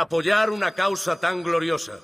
apoyar una causa tan gloriosa.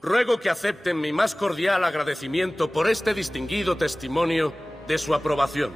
Ruego que acepten mi más cordial agradecimiento por este distinguido testimonio de su aprobación.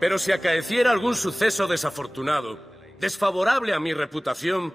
Pero si acaeciera algún suceso desafortunado, desfavorable a mi reputación,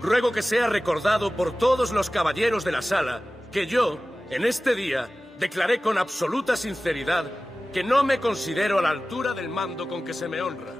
ruego que sea recordado por todos los caballeros de la sala que yo, en este día, declaré con absoluta sinceridad que no me considero a la altura del mando con que se me honra.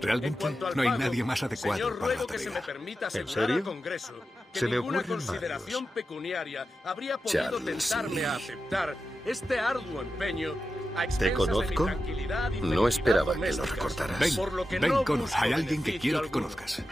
Realmente no hay nadie más adecuado señor, para la ruego que se tarea. me permita ¿En serio? Congreso que Se me ocurren consideración pecuniaria habría podido Charles tentarme a Lee. aceptar este arduo empeño a expensas de mi conozco? tranquilidad y No esperaba que lo recordaras. Ven, por lo que ven, no Connor. Hay alguien que quiero que conozcas.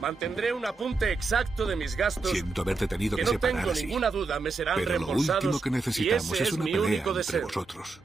Mantendré un apunte exacto de mis gastos Siento haberte tenido que que no separar tengo así. ninguna duda me serán Pero lo último que necesitamos es una pelea entre deseo. vosotros.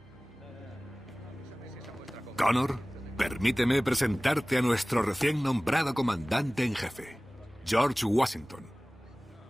Connor, permíteme presentarte a nuestro recién nombrado comandante en jefe, George Washington.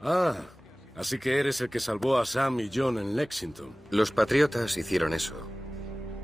Ah, así que eres el que salvó a Sam y John en Lexington. Los patriotas hicieron eso.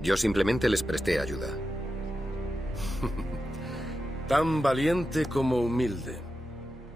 Yo simplemente les presté ayuda. Tan valiente como humilde.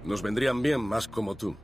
Nos vendrían bien más como tú.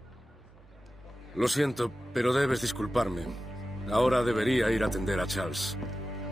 Lo siento, pero debes disculparme. Ahora debería ir a atender a Charles.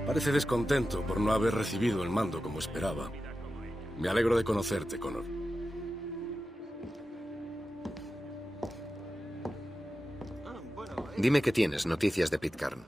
Parece descontento por no haber recibido el mando como esperaba. Me alegro de conocerte, Connor. Dime que tienes noticias de Pitcairn.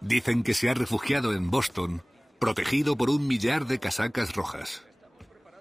Dicen que se ha refugiado en Boston, protegido por un millar de casacas rojas.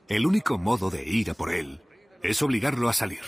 El único modo de ir a por él es obligarlo a salir.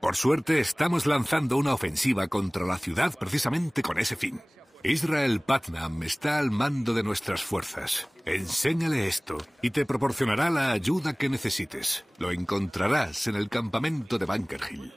Por suerte, estamos lanzando una ofensiva contra la ciudad precisamente con ese fin. Israel Putnam está al mando de nuestras fuerzas. Enséñale esto y te proporcionará la ayuda que necesites. Lo encontrarás en el campamento de Bunker Hill.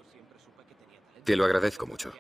Te lo agradezco mucho.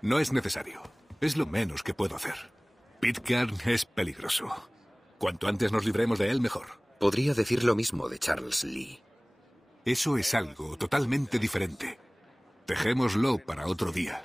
No es necesario. Es lo menos que puedo hacer. Pitcairn es peligroso. Cuanto antes nos libremos de él, mejor. Podría decir lo mismo de Charles Lee. Eso es algo totalmente diferente. Dejémoslo para otro día.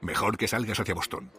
Mejor que salgas hacia Boston.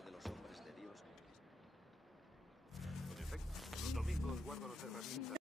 guardo las herramientas.